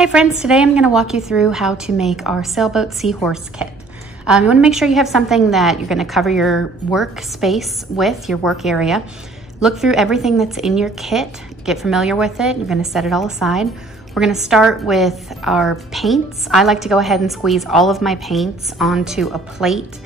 Hey friends, today I'm gonna walk you through how to make our sailboat seahorse kit. Um, you wanna make sure you have something that you're gonna cover your work space with, your work area. Look through everything that's in your kit, get familiar with it, you're gonna set it all aside. We're gonna start with our paints. I like to go ahead and squeeze all of my paints onto a plate.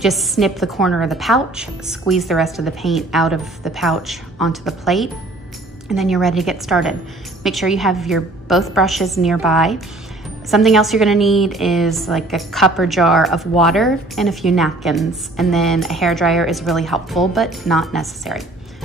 Just snip the corner of the pouch, squeeze the rest of the paint out of the pouch onto the plate, and then you're ready to get started. Make sure you have your both brushes nearby. Something else you're gonna need is like a cup or jar of water and a few napkins. And then a hair dryer is really helpful, but not necessary.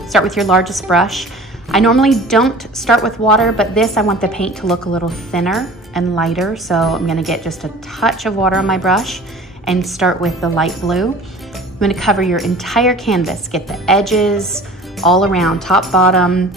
Start with your largest brush. I normally don't start with water, but this, I want the paint to look a little thinner and lighter. So I'm gonna get just a touch of water on my brush and start with the light blue. I'm gonna cover your entire canvas, get the edges all around, top, bottom,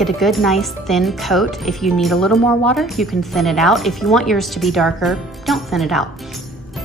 Get a good, nice, thin coat. If you need a little more water, you can thin it out. If you want yours to be darker, don't thin it out.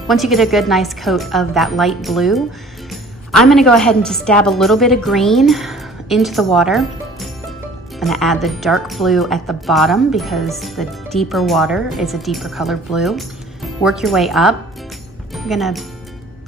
Once you get a good, nice coat of that light blue, I'm gonna go ahead and just dab a little bit of green into the water. I'm gonna add the dark blue at the bottom because the deeper water is a deeper color blue. Work your way up. I'm gonna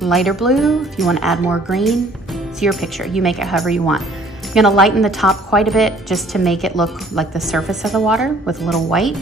lighter blue, if you wanna add more green, it's your picture. You make it however you want. I'm gonna lighten the top quite a bit just to make it look like the surface of the water with a little white.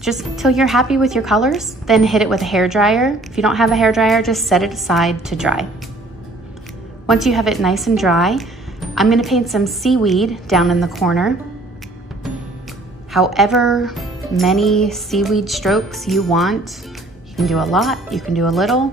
Just till you're happy with your colors, then hit it with a hair dryer. If you don't have a hair dryer, just set it aside to dry. Once you have it nice and dry, I'm gonna paint some seaweed down in the corner. However many seaweed strokes you want, you can do a lot, you can do a little.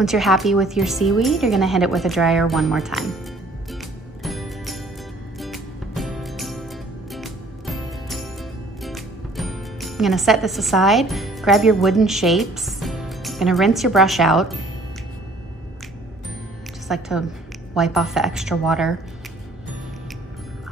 Once you're happy with your seaweed, you're gonna hit it with a dryer one more time. I'm gonna set this aside, grab your wooden shapes, I'm gonna rinse your brush out. Just like to wipe off the extra water.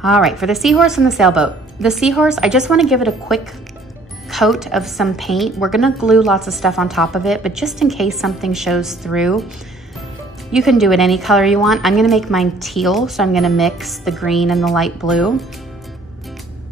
All right, for the seahorse and the sailboat. The seahorse, I just wanna give it a quick coat of some paint. We're gonna glue lots of stuff on top of it, but just in case something shows through, you can do it any color you want. I'm gonna make mine teal, so I'm gonna mix the green and the light blue.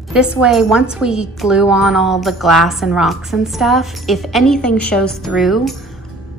This way, once we glue on all the glass and rocks and stuff, if anything shows through,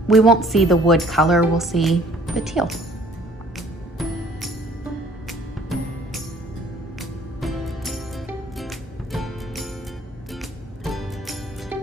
we won't see the wood color, we'll see the teal.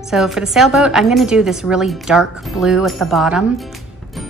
So for the sailboat, I'm gonna do this really dark blue at the bottom.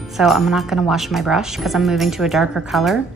So I'm not gonna wash my brush because I'm moving to a darker color.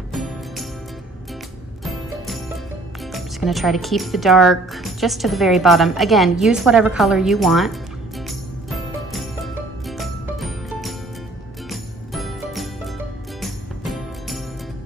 I'm just gonna try to keep the dark just to the very bottom. Again, use whatever color you want.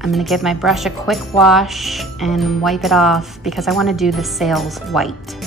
I'm gonna give my brush a quick wash and wipe it off because I wanna do the sails white.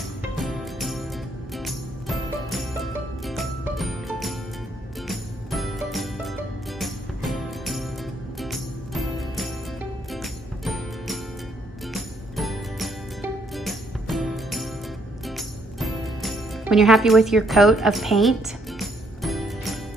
When you're happy with your coat of paint,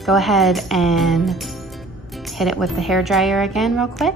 go ahead and hit it with the hair dryer again real quick.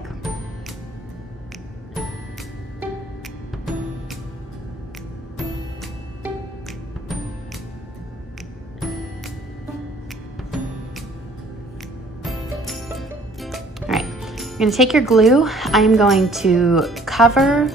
All right, you're gonna take your glue. I'm going to cover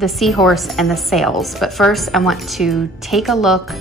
the seahorse and the sails. But first I want to take a look.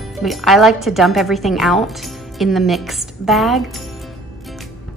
I like to dump everything out in the mixed bag.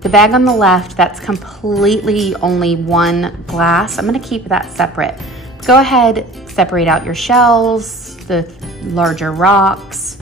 The bag on the left, that's completely only one glass. I'm gonna keep that separate. Go ahead, separate out your shells, the larger rocks,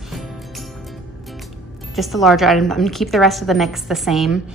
just the larger item. I'm gonna keep the rest of the mix the same.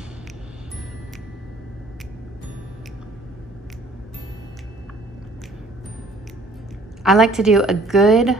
I like to do a good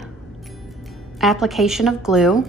application of glue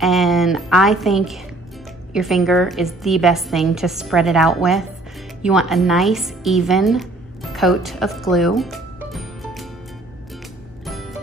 and I think your finger is the best thing to spread it out with. You want a nice even coat of glue.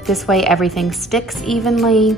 This way everything sticks evenly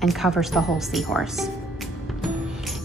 and covers the whole seahorse.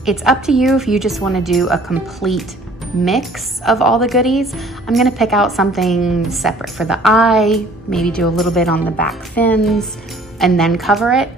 It's up to you if you just wanna do a complete mix of all the goodies. I'm gonna pick out something separate for the eye, maybe do a little bit on the back fins, and then cover it.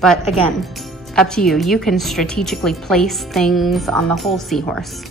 But again, up to you. You can strategically place things on the whole seahorse.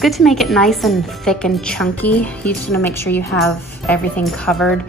Good to make it nice and thick and chunky. You just want to make sure you have everything covered.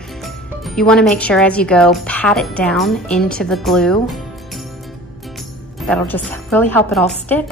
You want to make sure as you go, pat it down into the glue. That'll just really help it all stick.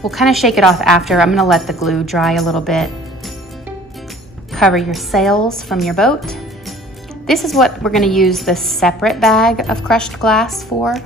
We'll kind of shake it off after. I'm going to let the glue dry a little bit. Cover your sails from your boat. This is what we're going to use the separate bag of crushed glass for.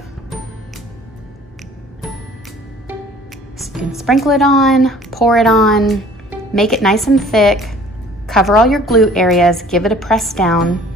Can sprinkle it on, pour it on, make it nice and thick, cover all your glue areas, give it a press down.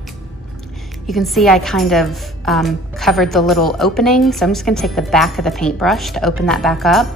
You can see I kind of um, covered the little opening, so I'm just gonna take the back of the paintbrush to open that back up,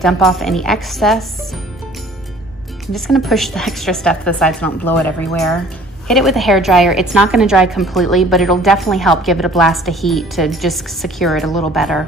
dump off any excess. I'm just gonna push the extra stuff to the side so I don't blow it everywhere. Hit it with a hair dryer. It's not gonna dry completely, but it'll definitely help give it a blast of heat to just secure it a little better.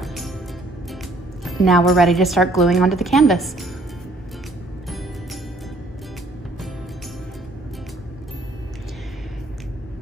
Now we're ready to start gluing onto the canvas.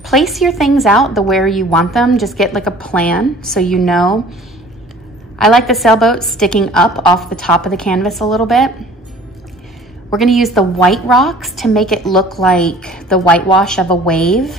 Place your things out the where you want them. Just get like a plan so you know. I like the sailboat sticking up off the top of the canvas a little bit. We're gonna use the white rocks to make it look like the whitewash of a wave.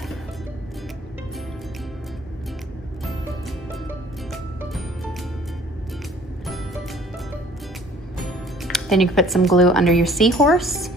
Then you can put some glue under your seahorse.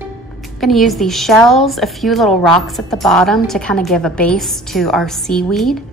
I'm gonna use these shells, a few little rocks at the bottom to kind of give a base to our seaweed.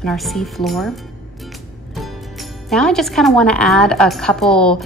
And our sea floor. Now I just kind of want to add a couple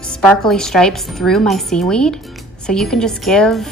sparkly stripes through my seaweed. So you can just give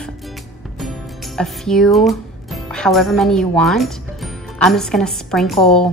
a few however many you want. I'm just gonna sprinkle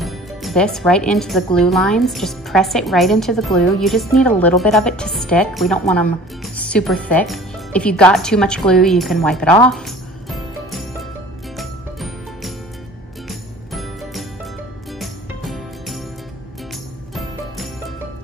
this right into the glue lines. Just press it right into the glue. You just need a little bit of it to stick. We don't want them super thick. If you got too much glue, you can wipe it off.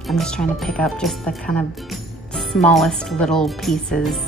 I'm just trying to pick up just the kind of smallest little pieces.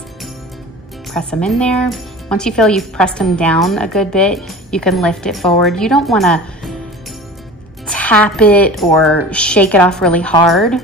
Press them in there. Once you feel you've pressed them down a good bit, you can lift it forward. You don't wanna tap it or shake it off really hard.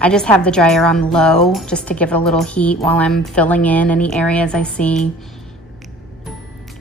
I just have the dryer on low just to give it a little heat while I'm filling in any areas I see.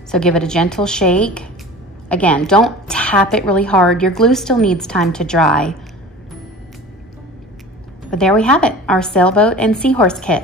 So give it a gentle shake. Again, don't tap it really hard. Your glue still needs time to dry. But there we have it, our sailboat and seahorse kit.